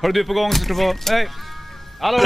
Hör du på gång så ska du få... Hej! Hallå!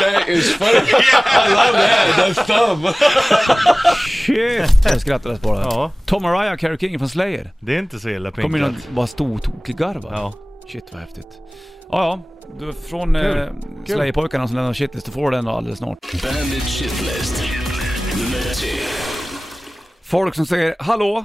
That is funny. I love that. That's dumb. Shit! Jag skrattade på det. Ja, Tom Araya och Carrie King från Slayer. det är inte så illa Kom in och bara stor tokig garva. Ja. Shit vad häftigt. Ja, ja. Du, från eh, Kul. Slayer-pojkarna som lämnar shitlist, du får den då alldeles snart. Bandit Shitlist. Nummer tre. Folk som säger ”Hallå”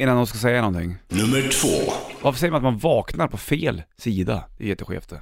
innan de ska säga någonting. Nummer två. Varför säger man att man vaknar på fel sida? Det är jätteskevt det.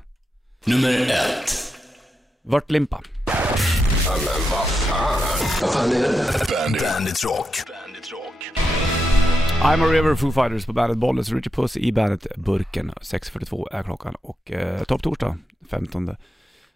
Nummer ett. Vörtlimpa. Vad fan är det? Bandit, Bandit Rock. Bandit Rock. I'm a River Foo Fighters på bandet Bollnäs, Richard Puss i bandet Burken. 6.42 är klockan och eh, topptorsdag 15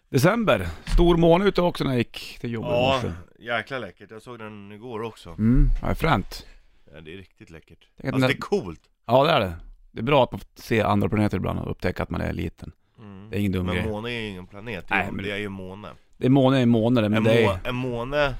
december. Stor måne ute också när jag gick till jobbet i Ja, morse. jäkla läckert. Jag såg den igår också. Mm, ja, det är fränt. Ja, det är riktigt läckert. Alltså det är coolt. Ja det är det. Det är bra att man får se andra planeter ibland och upptäcka att man är liten. Mm. Det är ingen dum Men grej. måne är ju ingen planet, det Nej, är, men- det är ju måne. Det är måne i månader men En, det är... må, en måne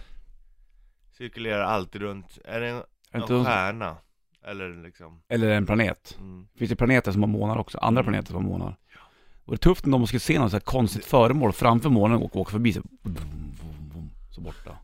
cirkulerar alltid runt, är det en, är inte en stjärna? Eller liksom, Eller en planet. mm. Finns det planeter som har månar också? Andra Mm. planeter som har månar. Och det är tufft om de skulle se något så här konstigt föremål framför månen och åka förbi så, så borta.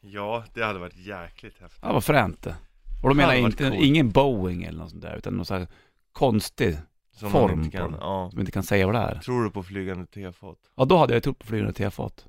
Ja, det hade varit jäkligt häftigt. Ja, vad fränt det. Och då menar jag inte, coolt. ingen Boeing eller något sånt där, utan någon så här konstig Som form inte på kan, den. ja. som inte kan säga vad det är. Tror du på flygande tefat? Ja, då hade jag trott på flygande tefat.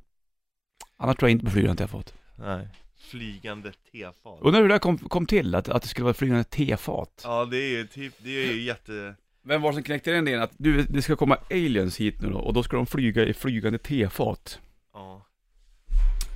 Annars tror jag inte på flygande tefat. Nej. Flygande tefat? Undrar hur det där kom, kom till, att, att det skulle vara flygande tefat. Ja, det är ju typ, det är ju jätte... Vem var det som knäckte den idén att du, det ska komma aliens hit nu då, och då ska de flyga i flygande tefat? Ja.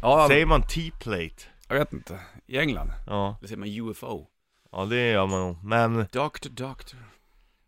Ja, Säger man T-plate? Jag vet inte. I England, Ja. det säger man UFO. Ja, det gör man nog. Men, Doctor, doctor.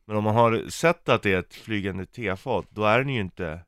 men om man har sett att det är ett flygande tefat, då är den ju inte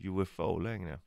UFO längre.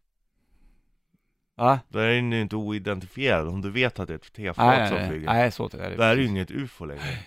Ja, Då är den ju inte oidentifierad om du vet att det är ett tefat som flyger. nej, så är det. Då är det ju inget UFO längre.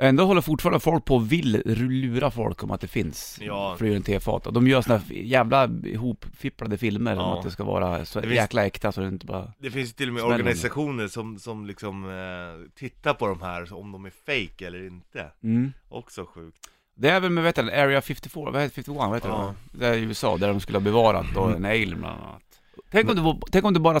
Ändå håller fortfarande folk på och vill lura folk om att det finns Ja. flygande tefat. Och de gör såna här jävla ihopfipplade filmer om Ja. att det ska vara så Det finns- jäkla äkta så det inte bara... Det finns till och med organisationer som, som liksom eh, tittar på de här, om de är fake eller inte. Mm. Också sjukt. Det är väl med, vet du, Area 54, vad heter 51, vad heter Ja. det? Det är i USA, där de skulle ha bevarat då en alien bland annat. Tänk om det, var, tänk om det bara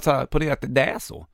så här, på det att det är så.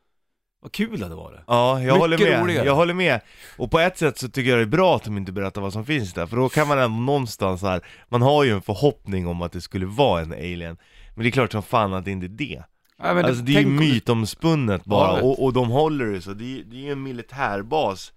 Vad kul det hade varit. Ja, jag Mycket håller med. roligare. Jag håller med. Och på ett sätt så tycker jag det är bra att de inte berättar vad som finns där, för då kan man ändå någonstans här, man har ju en förhoppning om att det skulle vara en alien. Men det är klart som fan att det inte är det. Ja, men alltså det är ju tänk om mytomspunnet Ja, bara, jag vet. och, och de håller det så, det är, det är ju en militärbas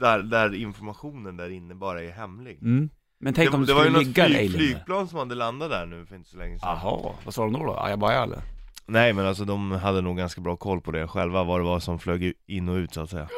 där, där informationen där inne bara är hemlig. Mm. Men tänk det, om det, det var ju skulle något ligga en flyg, alien där. flygplan som hade landat där nu för inte så länge sedan. Jaha, vad sa de då då? Ajabaja eller? Nej men alltså de hade nog ganska bra koll på det själva, vad det var som flög in och ut så att säga.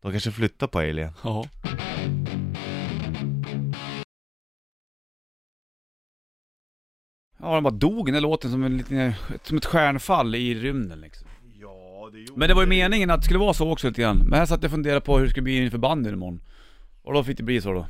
De kanske flyttar på alien. Ja. Ja, de bara dog den där låten som, en liten, som ett stjärnfall i rymden liksom. Ja, det gjorde Men det var ju meningen att det skulle vara så också lite grann. Men här satt jag och funderade på hur det skulle bli inför bandyn imorgon. Och då fick det bli så då.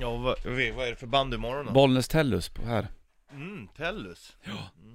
Ja, vad, vad är det för band imorgon då? Bollnäs Tellus på här. Mm, Tellus.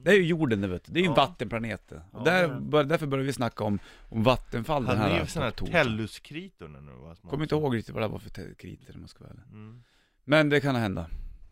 Det är ju jorden det vet du. Det är ju en Ja. vattenplanet. Och Ja, där, det är bör, därför började vi snacka om, om vattenfall den Hade här ni ju såna här torsdagen. Telluskritor nu va? små? Kommer inte ihåg riktigt vad det var för te- kriter om man ska vara ärlig. Mm. Men det kan hända.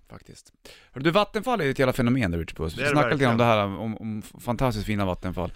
Faktiskt. Hörru du, vattenfall är ju ett jävla fenomen där Richard Puss. Det Vi är det snackade lite om det här, om, om fantastiskt fina vattenfall.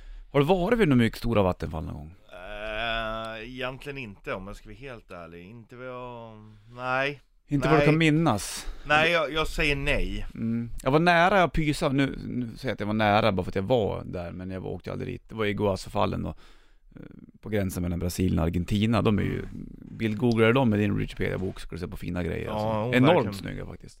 Har du varit vid några mycket stora vattenfall någon gång? Eh, egentligen inte om jag ska vara helt ärlig. Inte vad jag... Nej. Inte vad du Nej. kan minnas? Nej, jag, jag säger nej. Mm. Jag var nära att pysa, nu, nu säger jag att jag var nära bara för att jag var där, men jag åkte aldrig dit. Det var i Iguazufallen då, eh, på gränsen mellan Brasilien och Argentina. De är ju, bildgooglade de med din Wikipedia-bok så ska du se på fina grejer. Ja, alltså. Enormt verkligen. snygga faktiskt.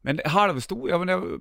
Men halvstor, jag menar,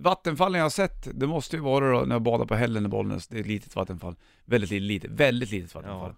vattenfallen jag har sett, det måste ju vara då när jag badade på Hällen i Bollnäs, det är ett litet vattenfall. Väldigt litet, väldigt litet vattenfall.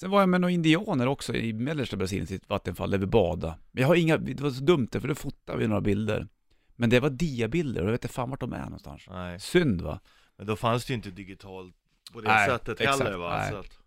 Sen var jag med några indianer också i mellersta Brasilien till ett vattenfall där vi badade. Men jag har inga, det var så dumt det, för då fotade vi några bilder. Men det var diabilder och jag vet inte fan vart de är någonstans. Nej. Synd va? Men då fanns det ju inte digitalt på det Nej, sättet exakt, heller va? nej. Så att,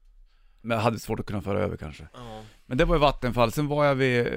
Men jag hade svårt att kunna föra över kanske. ja. Men det var ju vattenfall, sen var jag vid eh,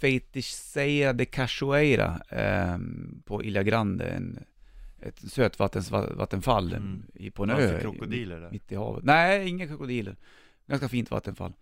Feiticeira de Cachoeira eh, på Ilha Grande, en, ett sötvattensvattenfall Mm. i, på en Fanns ö. krokodiler där? Mitt i havet. Nej, inga krokodiler. Ganska fint vattenfall.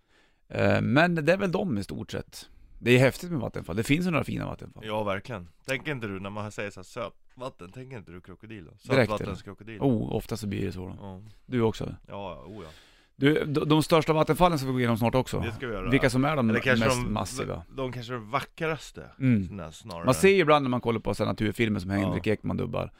Eh, men det är väl de i stort sett. Det är häftigt med vattenfall, det finns ju några fina vattenfall. Ja, verkligen. Tänker inte du när man säger så här sötvatten, tänker inte du krokodil då? Direkt, Sötvattenskrokodil? Oh, ofta så blir det så då. Ja, Du också? ja, oh ja. Du, de, de största vattenfallen ska vi gå igenom snart också. Det ska vi göra. Vilka som är de mest de, massiva. de kanske de vackraste, Mm. Man ser ju ibland när man kollar på sådana naturfilmer som Henrik Ja. Ekman dubbar.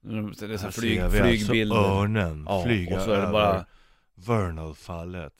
Det är så Här flyg, alltså flygbilder. örnen Ja, flyga och så är det över bara- Vernalfallet.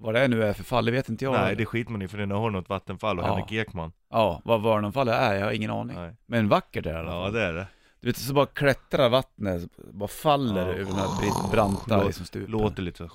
Vad det nu är för fall, det vet inte jag. Nej, det skiter man i för det har något vattenfall och Ja. Henrik Ekman. Ja, vad Vörnanfallet är, jag har ingen aning. Nej. Men vackert är det i alla Ja, fall. det är det. Du vet, så bara klättrar vattnet, bara faller Ja. över de här br- branta liksom stupen. Låter lite.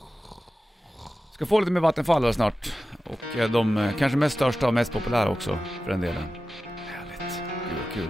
Ska få lite mer vattenfall här snart. Och eh, de eh, kanske mest största och mest populära också, för den delen. Härligt. Gud vad kul.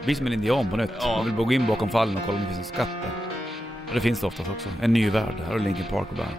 Det blir som en indian på nytt. Ja. Man vill bara gå in bakom fallen och kolla om det finns en skatt där. Och det finns det oftast också. En ny värld. Här har Linkin Park på bandet.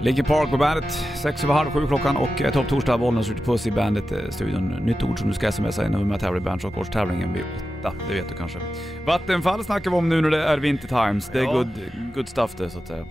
Linkin Park på bandet, sex över halv sju klockan och eh, topp torsdag, Bollnäs skjuter puss i bandet-studion. Nytt ord som du ska smsa in när vi och tävlar i Bandrock-årstävlingen vid åtta, det vet du kanske. Vattenfall snackar vi om nu när det är winter times. Det är Ja. good, good stuff det så att säga.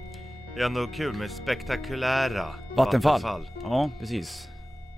Det är ändå kul med spektakulära Vattenfall. Ja, precis.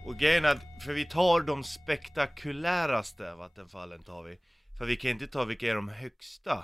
Och grejen är att, för vi tar de spektakuläraste vattenfallen tar vi. För vi kan inte ta vilka är de högsta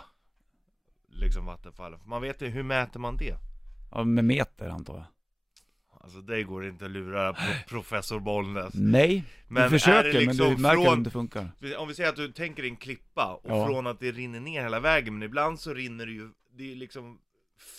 liksom vattenfallen. Man vet ju, hur mäter man det? Ja, med meter antar jag. Alltså det går inte att lura professor Bollnäs. Nej, Men du försöker liksom men du märker från- att det inte funkar. Om vi säger att du tänker en klippa och Ja. från att det rinner ner hela vägen, men ibland så rinner det ju, det är liksom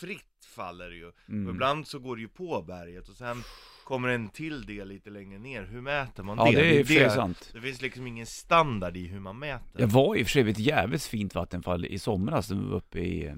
fritt faller det ju. Och Mm. ibland så går det ju på berget och sen kommer en till del lite längre ner. Hur mäter man Ja, det? det är det. sant. Det finns liksom ingen standard i hur man mäter. Jag var i och för sig ett jävligt fint vattenfall i somras, uppe i, eh,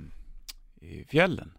i fjällen.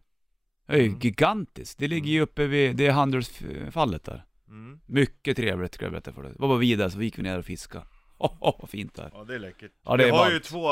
Det är ju Mm. gigantiskt. Det ligger ju uppe vid, det är Handelsfallet där. Mm. Mycket trevligt ska jag berätta för dig. Det var bara vi där, så vi gick vi ner och fiskade. Oh, oh, vad fint där. Ja det är läckert. Ja, det vi är har ju två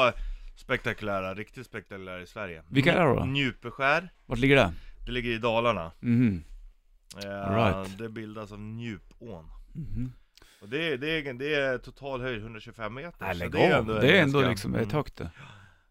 spektakulära, riktigt spektakulära i Sverige. Vilka är det då? Njupeskär, Vart ligger det? det ligger i Dalarna. Mhm. Eh, right. Det bildas av Njupån. Mhm. Och det är, det, är, det är total höjd 125 meter. Nej, så det är ändå, Det är ändå ganska- liksom ett mm. högt det.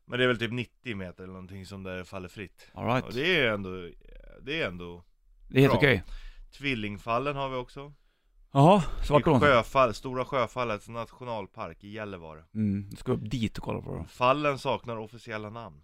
Men det är väl typ 90 meter eller någonting som där faller fritt. All right. Och det är ändå, det är ändå Det är helt okej. Tvillingfallen har vi också. Jaha, så vart går I de? Sjöfall, Stora Sjöfallets nationalpark i Gällivare. Mm, du ska upp dit och kolla på dem. Fallen saknar officiella namn.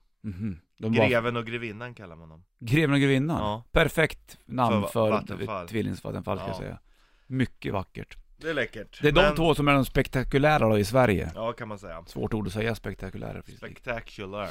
De var Greven och grevinnan kallar man dem. Greven och grevinnan. Ja. Perfekt namn För för, vattenfall. tvillingsvattenfall ska jag Ja. säga. Mycket vackert. Det är läckert. Det är de Men- två som är de spektakulära då i Sverige. Ja, kan man säga. Svårt ord att säga spektakulära. Spectacular.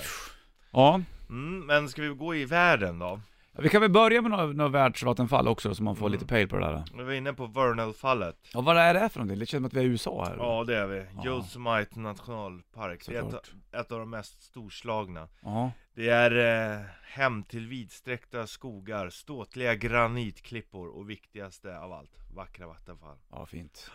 Ja, Mm, men ska vi gå i världen då? Vi kan väl börja med några, några världsvattenfall också så man får Mm. lite pejl på det där. Vi inne på Vernal-fallet. Ja, vad är det för någonting? Det känns som att vi är i USA här. Ja, det är vi. Ja. Yosemite nationalpark. Det är Såklart. ett, ett av de mest storslagna. Ja. Det är eh, hem till vidsträckta skogar, ståtliga granitklippor och viktigaste av allt, vackra vattenfall. Ja, fint.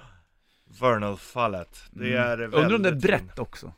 Vernal-fallet. Det Mm. är Undrar om det är väldigt brett också?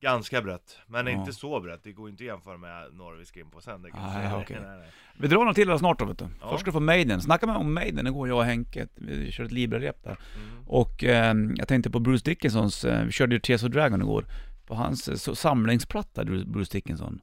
Ganska brett, men Ja. inte så brett. Det går inte att jämföra med några vi ska in på sen. Det kan jag Nej, säga. okej. Nej, nej. Vi drar några till här snart då vet du. Ja. Först ska du få Maiden. Snacka med om Maiden igår, jag och Henke. Vi körde ett Libra-rep där. Mm. Och eh, jag tänkte på Bruce Dickinsons, eh, vi körde ju Tears of Dragon igår. På hans eh, så, samlingsplatta, Bruce Dickinson.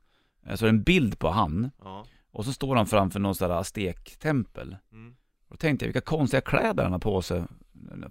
Eh, så är det en bild på han. Ja. Och så står han framför någon sån där aztektempel. Mm. Och då tänkte jag, vilka konstiga kläder han har på sig.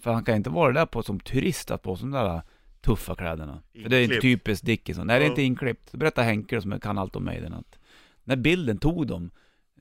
För han kan inte vara där på som turist, att på sig de där tuffa kläderna. För det är inte typiskt Dickinson. Nej, det är inte inklippt. Så berättar Henke som kan allt om Maiden att när bilden tog dem,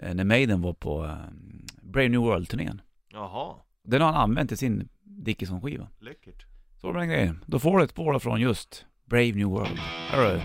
eh, när Maiden var på eh, Brave New World-turnén. Jaha, Den har han använt i sin Dickinson-skiva. läckert. Så var det den grejen. Då får du ett spår från just Brave New World. Här du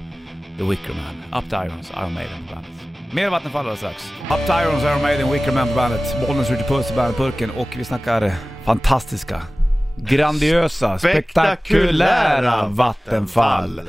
The Wicker Man, Up to Irons, Iron Maiden på bandet. Mer Vattenfall alldeles strax. Up to Irons, Iron Maiden, Wicker Man på bandet. Bollnäs Ritchie Puss i bandetburken och vi snackar fantastiska, grandiösa, spektakulära vattenfall.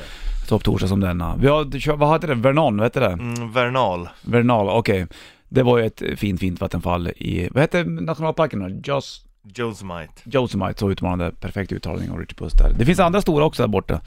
Topp torsdag som denna. Vi har, vad hette det? Vernon, vad hette det? Mm, Vernal. Vernal, okej. Det var ju ett fint, fint vattenfall i, vad hette nationalparken då? Jos... Yosemite. Yosemite, så utmanande. Perfekt uttalning av Richie Puss där. Det finns andra stora också där borta,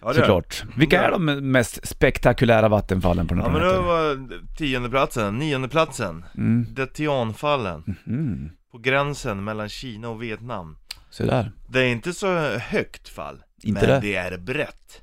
Ja, det är såklart. Vilka Det är de mest spektakulära vattenfallen på den Ja här men det planeten? var tionde platsen, nionde platsen. Mm. Detianfallen. Mm. På gränsen mellan Kina och Vietnam. Så där. Det är inte så högt fall. Inte men det? det är brett.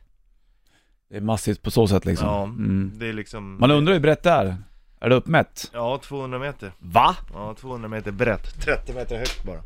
Det är massivt på så sätt liksom. Ja, Mm. det är liksom... Man undrar hur brett det är. Är det uppmätt? Ja, 200 meter. Va? Ja, 200 meter brett. 30 meter högt bara.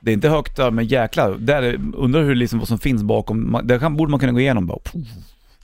Det är inte högt där, men jäklar. Där är, undrar hur liksom vad som finns bakom. Där kan, borde man kunna gå igenom bara.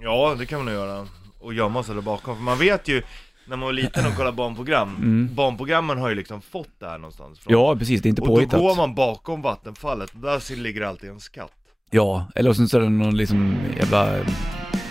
Ja, det kan man nog göra. Och gömma sig där bakom. För man vet ju, när man var liten och kollade barnprogram, barnprogrammen har ju liksom fått det här någonstans från. Mm. Ja, precis. Det är inte och då påhittat. går man bakom vattenfallet, och där ligger alltid en skatt. Ja, eller så är det någon liksom jävla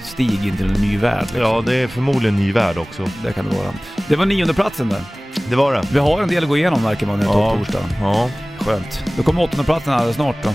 stig in till en ny värld. Liksom. Ja, det är förmodligen ny värld också. Det kan det vara. Det var nionde platsen där. Det var det. Vi har en del att gå igenom märker man nu på Ja. torsdag. Ja. Skönt. Då kommer åttonde platsen alldeles snart då.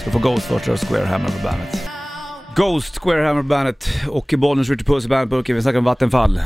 Ska få Ghost först och Square Hammer på bandet. Ghost, Square Hammer på bandet och Bollnäs Ritchie Puss i bandetburken. Vi snackar om vattenfall.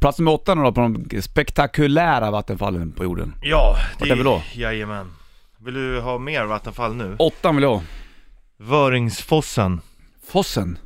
Plats nummer åtta nu då på de spektakulära vattenfallen på jorden. Ja, Vart är vi då? Jajamän. Vill du ha mer vattenfall nu? Åttan vill jag ha. Vöringsfossen, Fossen.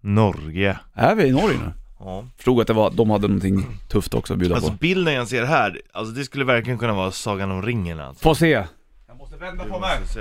Norge. Är vi i Norge nu? Ja. Förstod att det var, de hade någonting tufft också att bjuda Alltså på. bilden jag ser här, alltså det skulle verkligen kunna vara Sagan om ringen alltså. Få se. Jag måste vända Du måste se.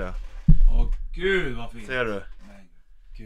Åh gud vad fint. Ser du?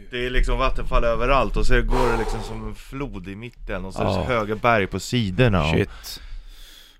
Gud. Det är liksom vattenfall överallt och så går det liksom som en flod i mitten och så är det så Ja. höga berg på sidorna och... Shit.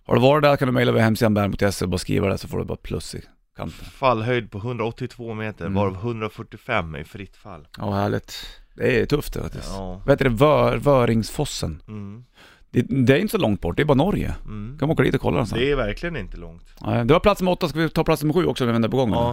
Har du varit där kan du mejla via hemsidan bern.se och bara skriva det så får du bara plus i kanten. Fallhöjd på 182 meter, Mm. varav 145 är fritt fall. Ja, härligt. Det är tufft det faktiskt. Ja. Vad heter det? Vör, Vöringsfossen. Mm. Det, det är inte så långt bort, det är bara Norge. Mm. Kan man åka dit och kolla någonstans. Det är verkligen inte långt. Nej, det var plats nummer åtta, ska vi ta plats nummer sju också när vi vänder på gången? Ja,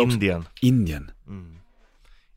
också. Indien. Indien. Mm.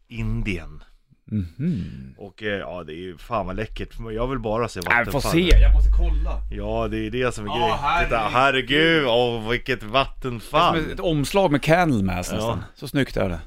Indien. Mhm. Och eh, ja, det är ju fan vad läckert. Jag vill bara se vattenfall. får se, jag måste kolla. Ja, det är det som är grejen. Titta, herregud. herregud, åh vilket Det är vattenfall. som ett omslag med Candlemass Ja. nästan. Så snyggt är det.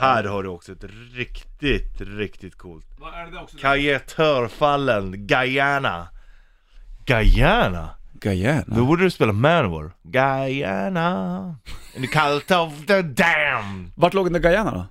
Här har du också ett riktigt, riktigt coolt. Vad är det också? Kajetörfallen, Guyana. Guyana? Då Guyana. borde du spela Manowar. Guyana. In the cult of the dam. Vart låg den där Guyana då?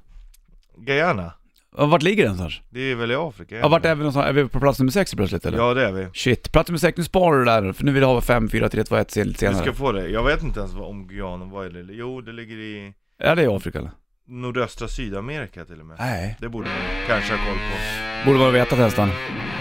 Guyana? Ja, Vart ligger den någonstans? Det är väl i Afrika? Ja, vart är vi någonstans? Är vi på plats nummer sex plötsligt eller? Ja, det är vi. Shit, plats nummer sex, nu sparar du där för nu vill jag ha 5, 4, 3, 2, 1 lite Du senare. ska få det. Jag vet inte ens vad om Guyana var eller... Jo, det ligger i Är det i Afrika eller? nordöstra Sydamerika till och med. Nej. Det borde man kanske ha koll på. Borde man veta nästan.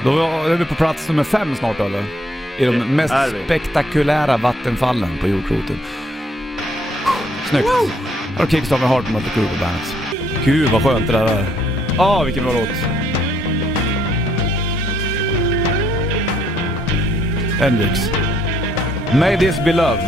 Då är vi på plats nummer fem snart eller? I de Det mest är vi. spektakulära vattenfallen på jordklotet. Snyggt. Här har Kickstart med Heart med Crew på bandet. Gud vad skönt det där är. Ah, vilken bra låt. Hendrix. May this be love.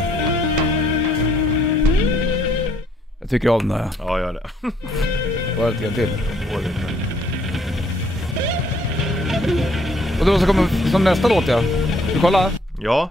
Jag tycker om den där. Ja, gör det. Bara lite grann till. Och då så kommer som nästa låt ja. Du kolla. Ja,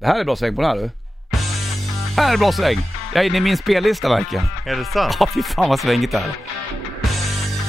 Det här är bra sväng på den här du. Här är bra sväng. Jag är inne i min spellista jag. är det sant? Ja fy fan vad svängigt det här är.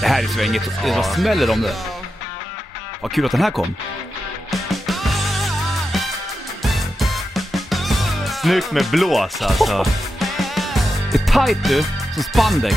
Det här är svängigt. Det bara smäller om det. Vad kul att den här kom. Snyggt med blås alltså. Det är tight du, som spandex.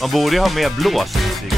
Man borde ju ha mer blås i musik.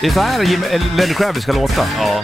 Det är så här Jim, Lenny Kravitz ska låta. Ja.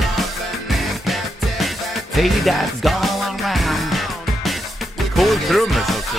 Hey that's going round. Cool trummis också.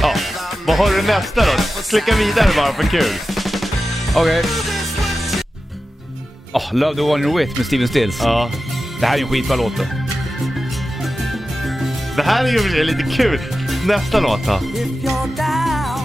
Ja, vad har du nästa då? Slicka vidare bara för kul. Okej. Oh, Love the one you're with med Steven Stills. Ja. Det här är ju en skitbra låt då. Det här är ju lite kul. Nästa låt då. If you're down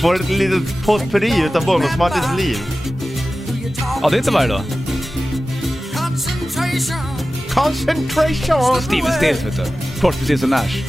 Får ett litet potpurri utav Bonus Martins liv. Ja, det är inte varje dag. concentration? Steven Stills vet du. Crosby, Stills och Nash.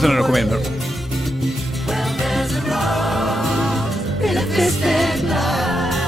Så när de kommer in med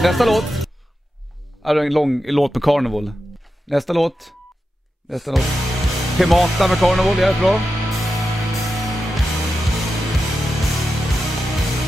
Nästa låt. Här är en lång låt med Carnival. Nästa låt. Nästa låt. Temata med Carnival, jävligt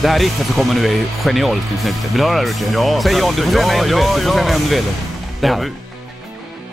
Det här riffet som kommer nu är genialt snyggt. Vill du höra det Richie? Ja, Säg ja, du får säga nej om du vill. Du får säga nej om du vill. Det här.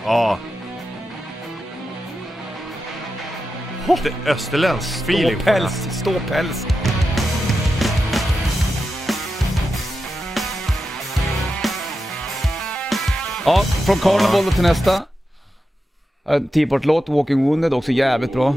Ja. Är österländsk feeling. Ståpäls, ståpäls. Ja, från Carnival till nästa. T-Part-låt, Walking Wounded, också jävligt bra.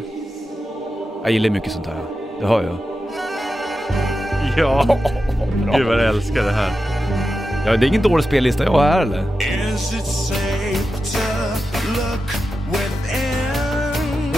Jag gillar mycket sånt här. Det hör jag. Ja, gud vad jag älskar det här. Ja, det är ingen dålig spellista jag har här eller?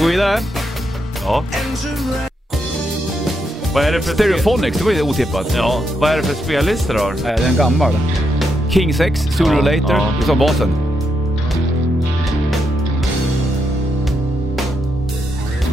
Går vidare. Ja. Vad är det för. Stereophonics, det var ju otippat. Ja, vad är det för spellista då? Nej, det är en gammal. King 6, Sooner or Ja, Later, ja. det sa basen.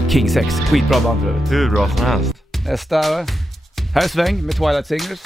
King 6, skitbra band för övrigt. Hur bra som helst. Nästa, här är sväng med Twilight Singers.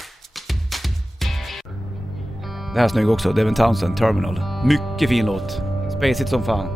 Det här är snygg också, Devin Townsend, Terminal. Mycket fin låt. Spacigt som fan.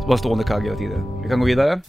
Så bara stående kagge hela tiden. Vi kan gå vidare.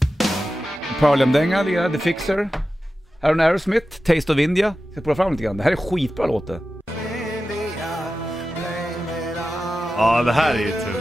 Pearl-dänga lirar, The Fixer. Här har en Aerosmith, Taste of India. Jag ska prova fram lite grann. Det här är skitbra låtar. Ja, det här är ju tur.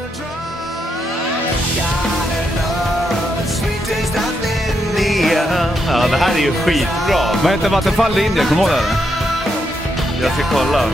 Ja, det här är ju skitbra. Vad heter Vattenfall i Indien? Kommer du ihåg det? här? Jag ska kolla.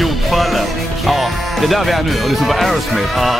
Jordfallen. Ja, det är där vi är nu och lyssnar på Aerosmith. Ja.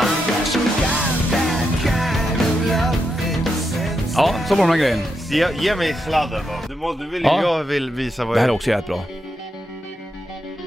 Ja, så var de här grejen. Ge, ge mig sladden då. Du, må, du vill, Ja. Jag vill visa vad Det här är jag... också jävligt bra.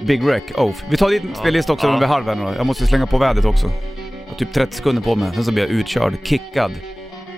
Big Wreck, Oath. Vi tar din spellista också Ja. när vi är halv här nu då. Jag måste slänga på vädret också. Typ 30 sekunder på mig, sen så blir jag utkörd, kickad.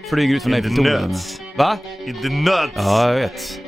Flyger ut från In the Eiffeltornet. nuts. Va? In the nuts! Ja, jag vet.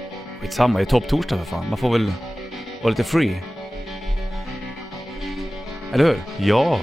Skitsamma, det är topptorsdag för fan. Man får väl vara lite free. Eller hur? Ja.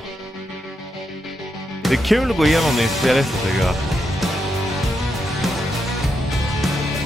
Det är kul att gå igenom din spellista tycker jag.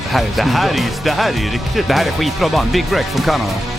Det här är, Det här är ju, det här är ju riktigt... det här är skitbra band. Big Wreck från Kanada.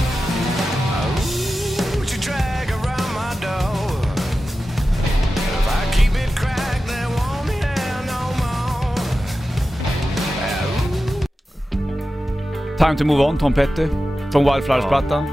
Time to move on, Tom Petty. Från Wildflowers-plattan.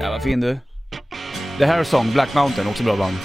Ja, vad fin du. The Hair Song, Black Mountain, också bra band.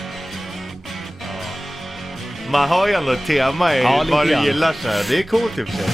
Man har ju ändå ett tema i Ja, vad du gillar så här. Det är coolt i och för sig.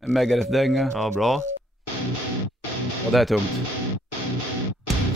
Megadeth-dänga. Ja, bra. Och det är tungt.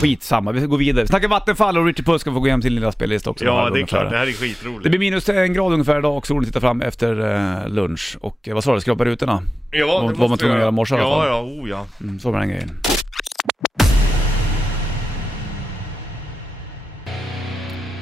Skitsamma, vi går vidare. Vi snackar Vattenfall och Richard Puss ska få gå igenom sin lilla spellista också. Ja, det är klart. Det här är skitroligt. Det blir minus en grad ungefär idag och solen tittar fram efter eh, lunch. Och eh, vad sa du, skrapa rutorna? Ja, det vad man måste tvungen att göra i morse i alla Ja, fall. ja, oh ja. Mm, så var den grejen.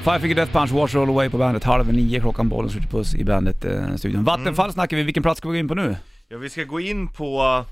Five Finger Death Punch, Watch Roll Away på bandet. Halv nio klockan, bollen Richard Puss i bandet-studion. Vattenfall Mm. snackar vi, vilken plats ska vi gå in på nu? Ja, vi ska gå in på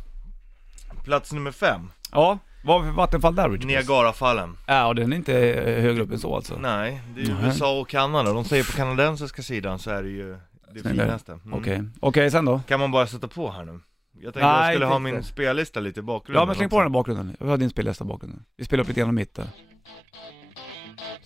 plats nummer fem. Ja, vad har vi för Vattenfall där Richard? Niagarafallen. Ja, och den är inte eh, högre upp än så alltså. Nej, det är ju. USA och Kanada. De säger på kanadensiska sidan så är det ju det Snälla. finaste. Mm. Okej, okej sen då? Kan man bara sätta på här nu? Jag tänkte jag Nej, skulle ha min spellista lite i bakgrunden Ja men släng på den i bakgrunden. Jag har din spellista i bakgrunden. Vi spelar upp lite grann mitt där.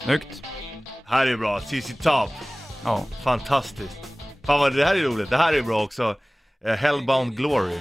Snyggt. Här är bra, CC Top. Ja. Fantastiskt. Fan vad det här är roligt, det här är bra också. Eh, Hellbound Glory.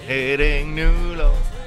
Hitting new low.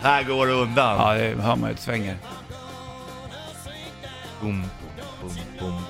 Här går det undan. Ja, det hör man ju, det svänger. Boom, boom, boom,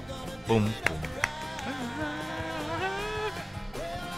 boom, boom.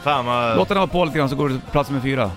Fan vad... Låt den ha på lite grann så går du till plats med fyra.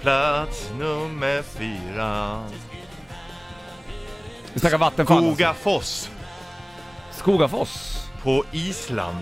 Plats nummer fyra. Vi snackar Vattenfall. alltså. Skogafoss. Skogafoss. På Island.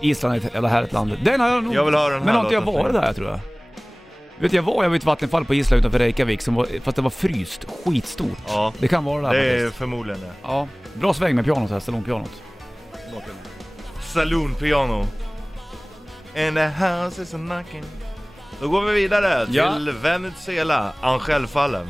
Island är ett jävla härligt land. Den har jag nog... Jag vill höra den här Men har inte jag varit där tror jag? Vet jag var, jag i ett vattenfall på Island utanför Reykjavik som var, fast det var fryst, skitstort. Ja, Det kan vara där det är faktiskt. förmodligen det. Ja, bra sväng med pianot här, salongpianot. Saloonpiano. And the house is a knocking. Då går vi vidare Ja. till Venezuela, Angelfallen.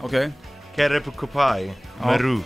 Okej, Kerepukupai, Ja. Meru.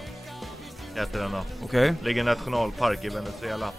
Heter den då. okej. Ligger nationalpark i Venezuela.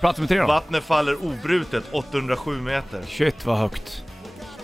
Plats med tre då? Vattnet faller obrutet 807 meter. Shit vad högt.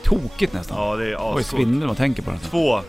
Tokigt nästan. Ja, det är Oj, ascoolt. svindel när man tänker på det. Två.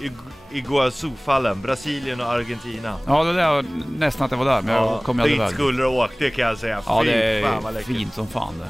Ig- Iguazufallen, Brasilien och Argentina. Ja, det där var nästan att jag var där, men jag kom ju aldrig dit iväg. skulle du ha åkt, det kan jag säga. Ja, Fy det fan vad är läckert. fint som fan det.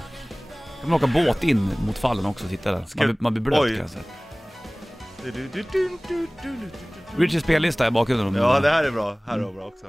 Kan man åka båt in mot fallen också och sitta där. Ska- Man, blir- man blir blöt Oj. kan jag säga. Du, du, du, du, du, du, du. Richards spellista i bakgrunden. om Ja, du- det här är bra. Här är bra också.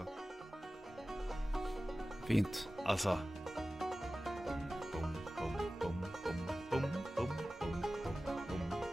Fint. Alltså.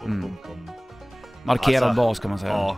Mm. bom. Markerad Alltså, bas kan man säga. Ja.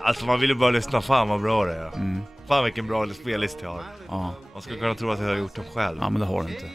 Alltså man vill ju bara lyssna, fan vad bra det är. Mm. Fan vilken bra spellista jag har. Ja. Man skulle kunna tro att jag har gjort dem själv. ja, men det har du inte.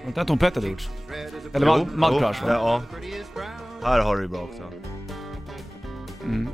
Har inte Tom Petty gjort? Eller Mud, Mud Crush va? Ja. Här har du ju bra också. Mm.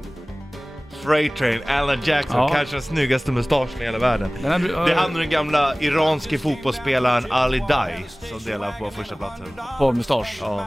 Freight Train, Alan Jackson, Ja. kanske den snyggaste mustaschen i hela världen. Den här, Det är han och den gamla iranske fotbollsspelaren Ali Dai som delar på första platsen. På mustasch? Ja.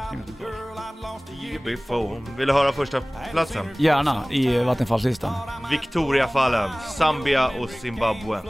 Before. Vill du höra första platsen? Gärna, i Vattenfallslistan. Victoriafallen, Zambia och Zimbabwe.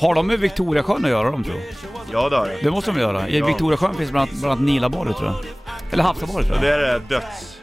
Har de med Victoriasjön att göra de tror jag? Ja det har det. Det måste de göra. I Ja. Victoriasjön finns bland annat, bland annat tror jag. Eller Hafsabadet tror jag. det är döds...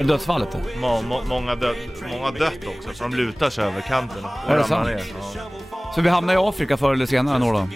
Eller Dödsfallet. det. Må, må, många, dö, många dött också, för de lutar sig över kanten och Är det ramlar sant? ner. Ja. Så vi hamnar i Afrika förr eller senare nå då?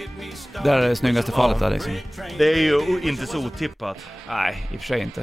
Det är det snyggaste fallet där liksom. Det är ju o- inte så otippat. Nej, i och för sig inte.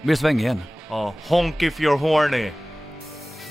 Det blir sväng igen. Ja, honk if you're horny.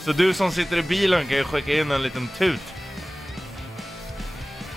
Så du som sitter i bilen kan ju skicka in en liten tut.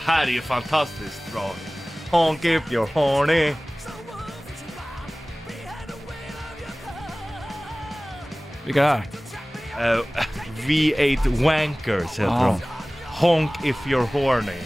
Här är ju fantastiskt bra. Honk if you're horny. Vilka är det? Eh, V8 Wankers heter Ja. de. Honk if you're horny.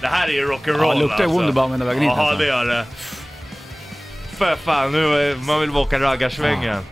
Det här är ju rock'n'roll Ja, det luktar alltså. Wunderbaum hela vägen hit Ja, alltså. det gör det. För fan, nu är, man vill åka raggarsvängen.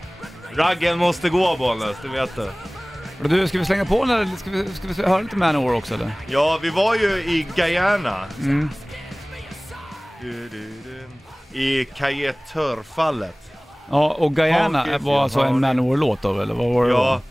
Raggen måste gå Bollnäs, det vet du. Du, ska vi slänga på den eller ska vi, ska vi höra lite Manowar också eller? Ja, vi var ju i Guyana. Mm. Du, du, du. I Kajetörfallet. Ja, och Guyana Honk if var alltså en. Manowar-låt då eller vad var det Ja,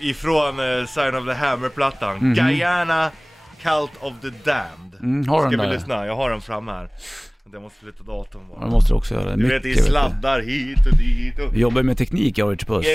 ifrån uh, Sign of the Hammer-plattan. Mhm. Guyana, Cult of the Damned. Mm, har Ska den vi där? lyssna? Jag har den fram här. Jag måste flytta datorn bara. det måste du också göra. Du Mycket, vet, är sladdar hit och dit och... Jobbar med teknik jag Richard Puss.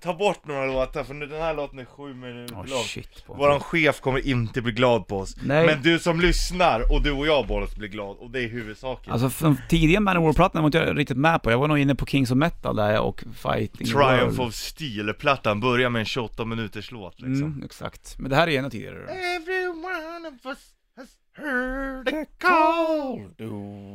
Ta bort några låtar, för nu, den här låten är sju minuter Ja, lång. shit på. Våran chef kommer inte bli glad på oss. Nej. Men du som lyssnar och du och jag Bollnäs blir glad, och det är huvudsaken. Alltså för de tidiga Manowar-plattorna var inte jag riktigt med på. Jag var nog inne på Kings of Metal där och Fighting the Triumph World. of Steel-plattan börjar med en 28 minuters låt liksom. Mm, exakt. Men det här är ännu tidigare då. Every one of us has heard a call.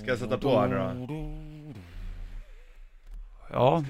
Ska jag sätta på här nu då? Ja.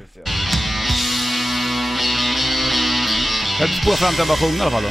Jag spolar fram till jag bara sjunga i alla fall då.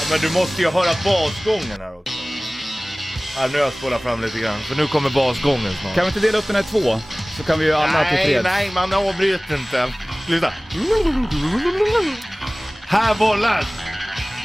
Ja, men du måste ju höra basgången här också. Här, nu har jag spolat fram lite grann, för nu kommer basgången snart. Kan vi inte dela upp den här i två? Så kan vi ju alla till nej, fred. nej, man avbryter inte. Sluta. Här bollar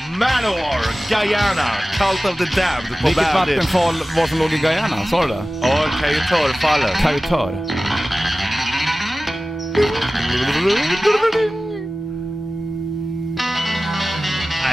Manowar, Guyana, Cult of the Damned på Vilket Bandit. vattenfall var som låg i Guyana? Sa du det? Ja, Kajutörfallet. Kajutör.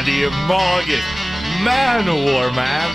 Det är ju magiskt. Manowar man.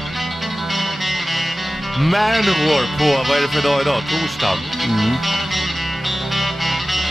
Manowar på, vad är det för dag idag? Torsdag.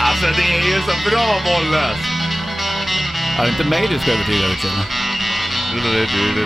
Alltså det är ju så bra Bollnäs. Är det inte mig du ska övertyga Richard?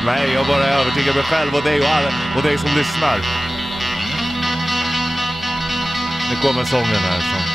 Nej, jag bara övertygar mig själv och dig och, alla, och dig som lyssnar. Nu kommer sången här. Så.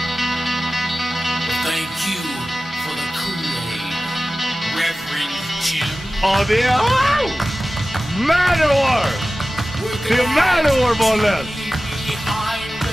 Ja, det är... Oh! Manowar! Är Manowar, Bollnäs!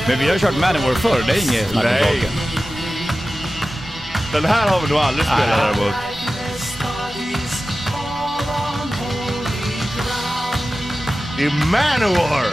Men vi har kört Manowar förr, det är inget snack om saken. Den här har vi nog aldrig spelat Nej. däremot. Det är Manowar!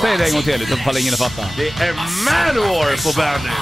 Säg det en gång till ifall ingen har fattat. Det är Manowar på bandet!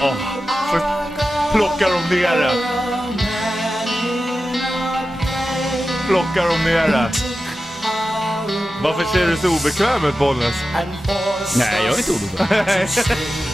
Åh, så plockar de ner det. Plockar de ner det. Varför ser du så obekväm ut Bollnäs? Nej, jag är inte orolig.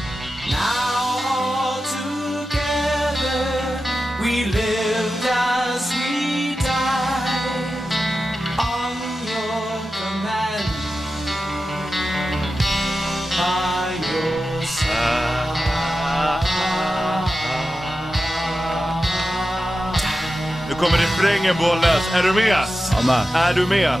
kommer refrängen Bollnäs. Är du med? Ja, men. Är du med?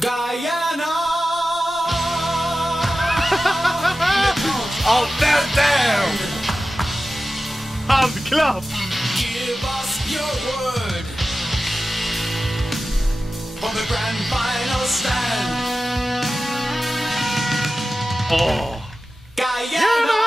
Guyana. Oh, damn, damn! Handklapp! Give us your word. the grand final stand. Åh! Guyana!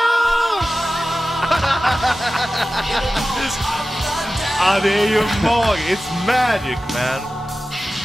Ja, det är ju magiskt. It's magic man.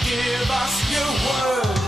Give us your word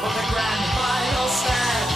for the grand final stand.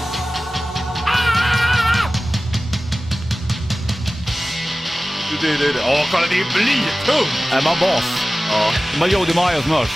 Du, du, du, du. Åh, kolla det är blytungt! Är man bas? Ja. De har Jody Mayo som hörs.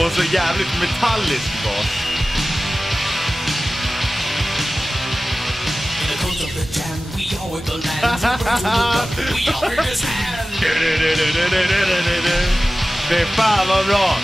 Och så jävligt metallisk bas. Det är fan vad bra!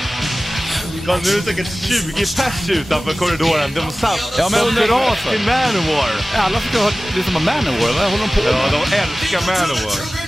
Kolla, nu är det säkert 20 pers utanför korridoren. De satt, Ja, men undrar dras till Manowar. Alla ska ha lyssna på Manowar, vad håller de på med? Ja, de älskar Manowar.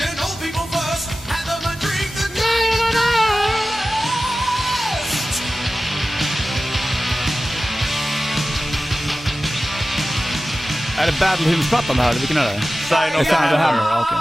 Är det Battle Hymns-plattan det här, vilken är det? Sign of the Hammer, Hammer. okej.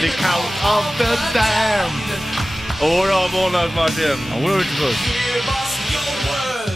The Count of the Damned. Åh Månad Martin. Us your word.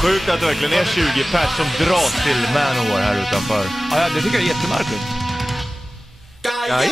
Sjukt att det verkligen är 20 pers som dras till Manowar här utanför. Ja, ja, det tycker jag är jättemärkligt. Guyana!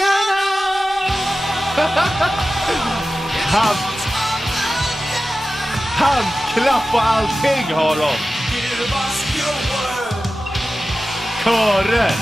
Hand... Handklapp och allting har de! Körer!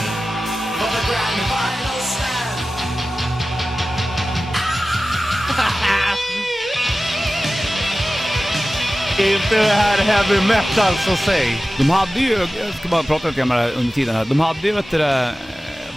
Inte det här heavy metal så säg. De hade ju, jag ska bara prata lite grann med det här under tiden här. De hade ju, vet du det,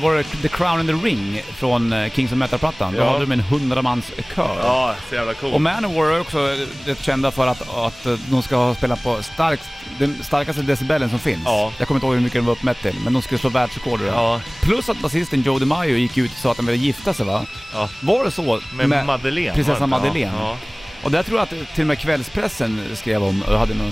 var det The Crown and the Ring från eh, Kings of Metal-plattan? Då Ja. hade de en hundramans kör. Ja, så jävla coolt. Och Manowar är också rätt kända för att, att eh, de ska ha spelat på starkt, den starkaste decibelen som finns. Ja. Jag kommer inte ihåg hur mycket de var uppmätt till, men de skulle slå världsrekord. Ja, Plus att basisten Joe DiMaggio gick ut och sa att de ville gifta sig va? ja. Var det så? Med, Madeleine. prinsessan? Madeleine. Ja. Och där tror jag att till och med kvällspressen skrev om, och hade någon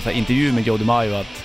sån intervju med Joe DiMaggio att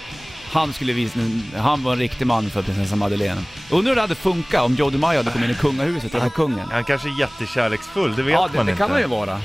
han skulle visa, han var en riktig man för prinsessan Madeleine. Undrar hur det hade funkat om Joe DiMaggio hade kommit in i kungahuset och träffat kungen. Han kanske är jättekärleksfull, det vet Ja, det, man det inte. kan han ju vara.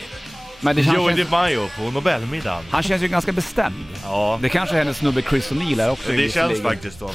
Men det känns, Joey DiMaggio på Nobelmiddagen. han känns ju ganska bestämd. Ja, Det kanske är hennes snubbe Chris O'Neill är också. det känns visserligen. faktiskt så.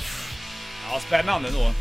Ja, spännande då.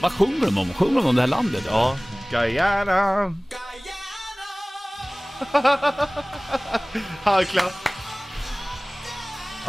Vad sjunger de om? Sjunger de om det här landet? Ja. Guyana. Handklapp.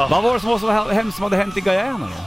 Vad var det som var så hemskt som hade hänt i Guyana då?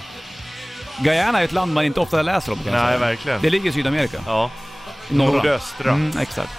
Guyana är ett land man inte ofta läser om kan jag Nej, säga. verkligen. Det ligger i Sydamerika. Ja. Norra. Nordöstra. Mm, exakt.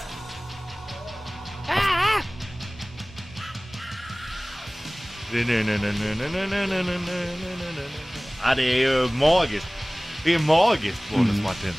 Ja, det är ju magiskt. Det är magiskt, Bonus Mm. Martin.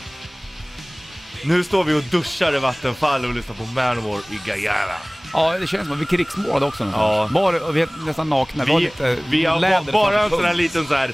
Nu står vi och duschar i Vattenfall och lyssnar på Manowar i Guyana. Ja, det känns som att vi krigsmålade också Ja. Bara, vi är nästan nakna. Vi, har Vi, lite vi har läder ba- bara en sån här liten så här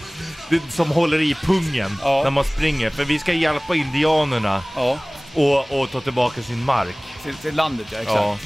som håller i pungen Ja. när man springer. För vi ska hjälpa indianerna Ja, och, och ta tillbaka sin mark. till, till landet ja, exakt. Ja,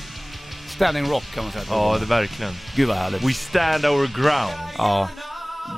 Standing Rock kan man säga. ja det verkligen. Gud vad härligt. We stand our ground. Ja.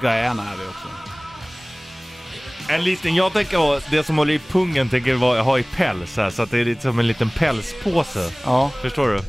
Guyana är vi också. En liten, jag tänker ha, det som håller i pungen tänker jag ha i päls här, så att det är lite som en liten pälspåse. Ja. Förstår du?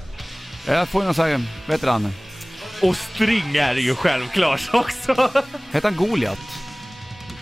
Jag får ju någon sån här, vad heter han? Och string är det ju självklart också. Heter han Goliat?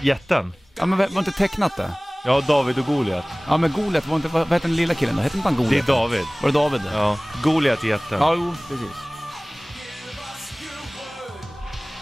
Jätten. Ja men var inte tecknat det? Ja, David och Goliat. Ja men Goliat var inte, vad, vad heter den lilla killen då? Hette inte han Det är Goliat? David. Var det David? Ja, Goliat är jätten. Ja, jo, precis.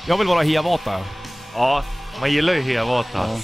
Jag vill vara Hiawatha. Ja, man gillar ju Hevata. Ja.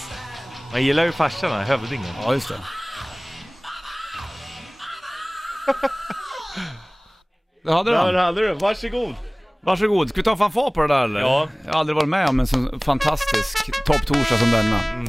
Man gillar ju farsan, hövdingen. Ja, just det. Det hade Där du. hade du, varsågod. Varsågod. Ska vi ta en fanfar på det där eller? Ja. Jag har aldrig varit med om en sån fantastisk topptorsdag som denna. Mm.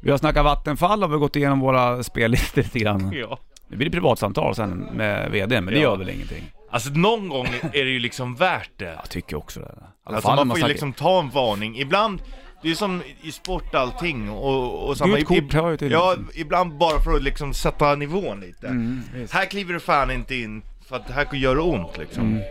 Vi har snackat Vattenfall och vi har gått igenom våra spellistor lite grann. Ja. Det blir privatsamtal sen med VD, men det Ja. gör väl ingenting. Alltså någon gång är det ju liksom värt det. Jag tycker också det. I alla Alltså fall man får ju snackar- liksom ta en varning. Ibland, det är som i sport allting och, och samma... Gult kort hör ju till. Ja, ibland bara för att liksom sätta nivån lite. Mm. Här kliver du fan inte in för att det här gör ont liksom. Mm.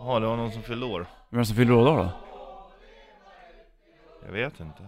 Jaha, det var någon som fyllde år. Vem är det som fyller år då? då? Jag vet inte.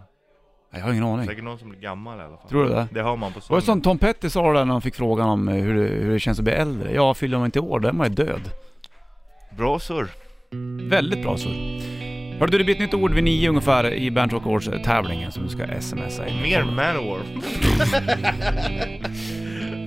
Jag har ingen aning. Säkert någon som blir gammal i alla fall. Tror du det? Det har man på Var det som Tom Petty sa där när han fick frågan om eh, hur det, hur det känns att bli äldre? Ja, fyller man inte år då är man ju död. Bra surr. Väldigt bra så. Hörde du, det blir ett nytt ord vid nio ungefär i Band Rock Awards tävlingen som du ska smsa in. Mer Manowar.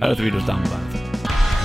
Här är Down Bandet.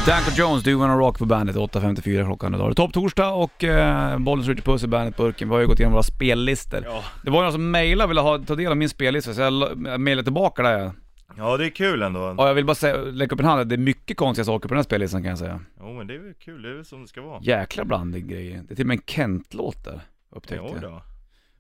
Danko Jones, Du Wanna Rock på bandet 8.54 klockan idag. Det är topp torsdag och eh, Bollens Ritchie Puss i bandet-burken. Vi har ju gått igenom våra spellistor. Ja. Det var någon som mejlade och ville ha, ta del av min spellista så jag la- jag mejlade tillbaka där. ja, det är kul ändå. Och jag vill bara säga, lägga upp en hand, det är mycket konstiga saker på den här spellistan kan jag säga. Jo, men det är väl kul. Det är väl som det ska vara. Jäkla blandning grejer. Det är till och med en Kent-låt där, upptäckte Jo jag. då.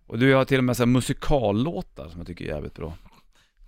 Och du har till och med så här musikallåtar som jag tycker är jävligt bra.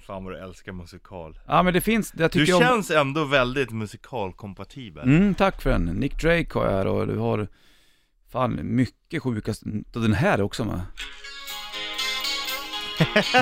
Fan vad du älskar musikal. Ja men det finns, jag Du tycker om... känns ändå väldigt musikalkompatibel. Mm, tack för den. Nick Drake har jag här och du har fan mycket sjukast, och den här är också med.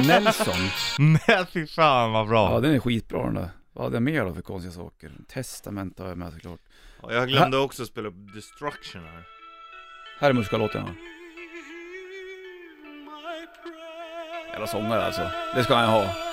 Nelson. Nej fy fan vad bra. Ja den är skitbra den där. Vad hade jag mer då för konstiga saker? Testament har jag med såklart. Ja, Jag glömde också spela upp Destruction här. Här är musikallåten ja. Jävla sångare alltså. Det ska han ha.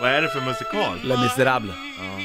Vad är det för musikal? Les Misérables. Ja.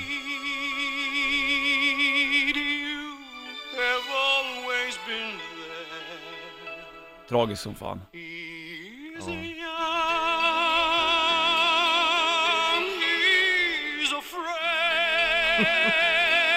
Tragiskt som fan.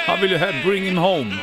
Han vill ju hem, bring him home.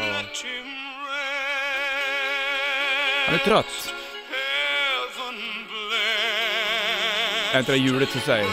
Han är trött. Är inte det juligt i sig?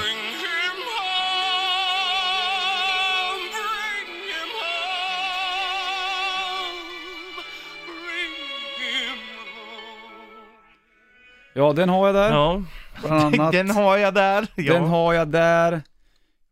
Ja, den har jag där. Ja, Bland annat. den har jag där. Ja. Den har jag där.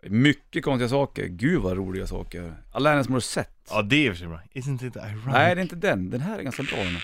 Mycket konstiga saker. Gud vad roliga saker. Alanis Morissette. Ja det är i och för sig bra. Isn't it ironic? Nej, det är inte den. Den här är ganska bra den.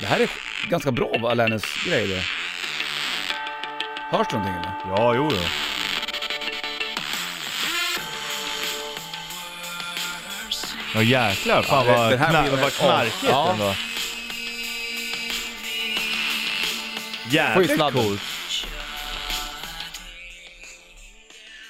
Det här är ganska bra Alanis grej det. Hörs det någonting eller? Ja, jo, jo. Ja jäklar, fan Ja, det- vad, den här knar- skivan är- vad knarkigt Ja. ändå. Jävligt coolt.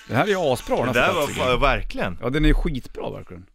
Den här är ju asbra den Det här där var verkligen. Ja, den är skitbra verkligen.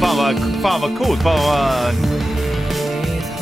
Fan vad, fan vad coolt, fan vad...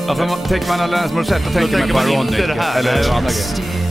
Ja, för man, tänker man Alanis Morissette, då tänker man tänker på man inte det här, Eller nej. andra grejer.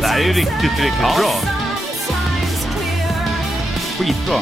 Det här är ju riktigt, riktigt Ja. bra. Skitbra.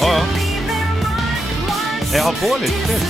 Ja, ja. Jag har på lite.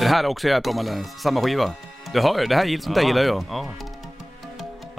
Den här är också jävligt bra Alanis. Samma skiva. Du hör ju, det här gill- sånt där gillar jag. Ja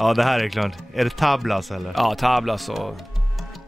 ja, det här är klart. Är det tablas eller? Ja, tablas och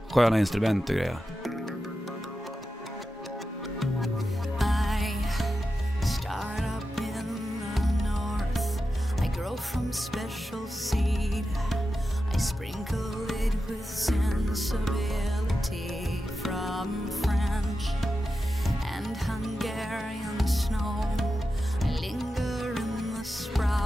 sköna instrument och grejer.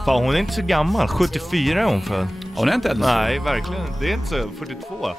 Fan, hon är inte så gammal. 74 är hon född. Ja, hon är inte äldre. Nej, verkligen. Det är inte så. 42.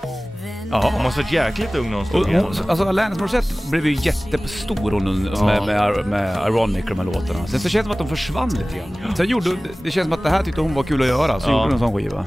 Ja. Hon måste varit jäkligt ung när hon slog igenom. alltså Alanis Morissette blev ju jättestor hon, med, med, med Ironic och de här låtarna. Sen så känns det som att de försvann lite grann. Sen gjorde, det känns som att det här tyckte hon var kul att göra, så Ja. gjorde hon en sån skiva.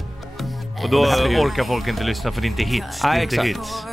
Och då ju- orkar folk inte lyssna för det är inte hits. Nej, inte exakt. hits.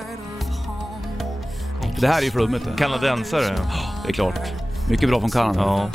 Det här är ju flummigt. Kanadensare. Det är klart. Mycket bra från Kanada. Ja.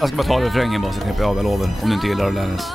Jag ska bara ta refrängen bara så knäpper jag av, jag lovar. Om du inte gillar Alanis.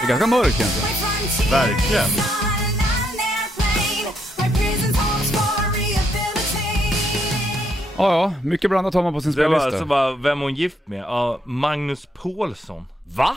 Det är ganska mörkt egentligen. Verkligen. Ja, ja, mycket blandat har man på sin Det var spellista. alltså bara, vem hon gift med? Ja, Magnus Paulsson. Va?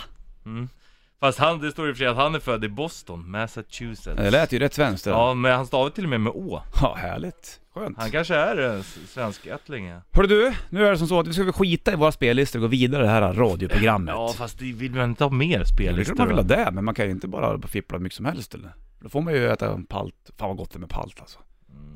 Fast han, det står i och för sig att han är född i Boston, Massachusetts. Det lät ju rätt svenskt det där. Ja, men han stavar till och med med Å. Ja, härligt. Skönt. Han kanske är en s- svenskättling ja. Hörru du, nu är det som så att vi ska väl skita i våra spellistor och gå vidare i det här radioprogrammet. Ja fast det vill man inte ha mer det är spellistor klart man vill ha det, men man kan ju inte bara fippla hur mycket som helst eller? Då får man ju äta en palt. Fan vad gott det är med palt alltså.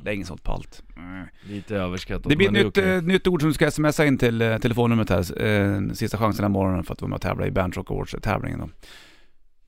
Är ingen sånt palt. Mm. Lite överskattat Det blir ett men nytt, okej. eh, nytt ord som du ska smsa in till eh, telefonnumret här. Eh, sista chansen den här morgonen för att vara med och tävla i Bandrock Awards-tävlingen då.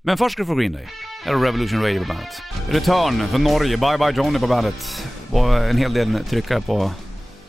Men först ska du få Green Day. Här har Revolution Radio på bandet. Return från Norge, Bye Bye Johnny på bandet. var en hel del tryckare på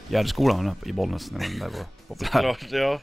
Gärdsskolan i Bollnäs när den där var populär. Ja.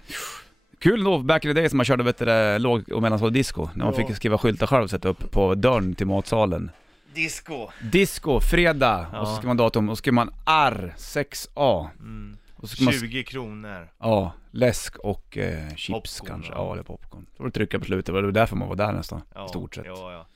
Kul då, back in the day som man körde vet du, låg och mellanstadiedisco. När man Ja. fick skriva skyltar själv och sätta upp på dörren till matsalen. Disco. Disco, fredag, och så ska man datum, och så ska man R6A. Mm. Och så ska man 20 kronor. Ja, läsk och eh, chips Popcorn, kanske. ja. Ja, eller popcorn. Så får du trycka på slutet, det var därför man var där nästan, Ja, i stort sett. Ja, ja.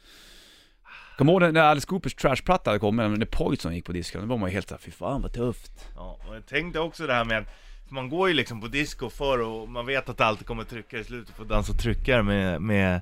Kommer ihåg när- Alice Coopers trashplatta hade kommit, när Poison gick på disken, då var man ju helt såhär, fy fan vad tufft. ja. Och jag tänkte också det här med att man går ju liksom på disco för och man vet att det alltid kommer tryckare i slutet att dansa tryckare med, med,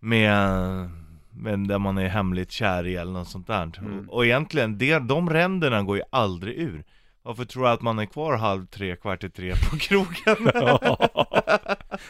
med, med där man är hemligt kär i eller något sånt där. Mm. Och, och egentligen, det, de ränderna går ju aldrig ur. Varför tror jag att man är kvar halv tre, kvart i tre på krogen?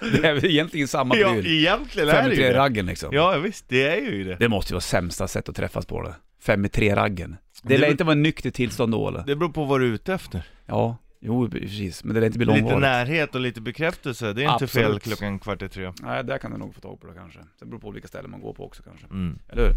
det är väl egentligen samma ja, pryl. egentligen är Fem det i ju det. raggen liksom. Ja visst, det är ju det. Det måste ju vara sämsta sätt att träffas på det. Fem i tre raggen. Det Det lär beror- inte vara en nykter tillstånd då eller? Det beror på vad du är ute efter. Ja, jo precis. Men det lär inte bli Lite långvarigt. närhet och lite bekräftelse, det är inte fel klockan kvart i tre. Nej, där kan du nog få tag på det kanske. Det beror på olika ställen man går på också kanske. Mm. Eller hur?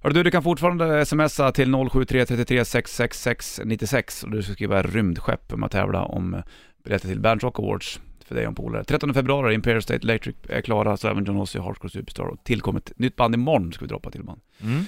Hörru du, du kan fortfarande smsa till 073 33 666 96 och du ska skriva rymdskepp om att tävla om biljetter till Bernt Rock Awards för dig och en polare. 13 februari, Imperial State Electric är klara, så även John Ossie, Hardcore Superstar och tillkommit nytt band imorgon ska vi droppa till band. Mm.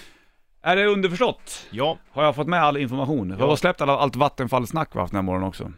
Är det underförstått? Ja, Har jag fått med all information? Jag har släppt alla, allt vattenfallsnack vi haft den här morgonen också.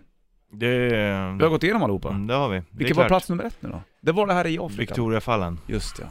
Det, Vi har gått igenom allihopa. mm, det har vi. Det är Vilken var klart. plats nummer ett nu då? Det var det här i Afrika. Victoriafallen. Just ja.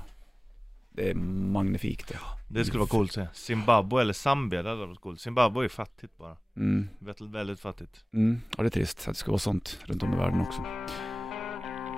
Det är magnifikt det. Det skulle vara coolt att se. Zimbabwe eller Zambia, det hade varit coolt. Zimbabwe är fattigt bara. Mm. Väldigt, väldigt fattigt. Mm, ja det är trist att det ska vara sånt runt om i världen också.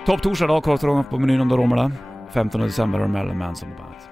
Topp torsdag då, korvstroganoff på menyn om du rommar där. 15 december har du Marilyn Manson på bandet.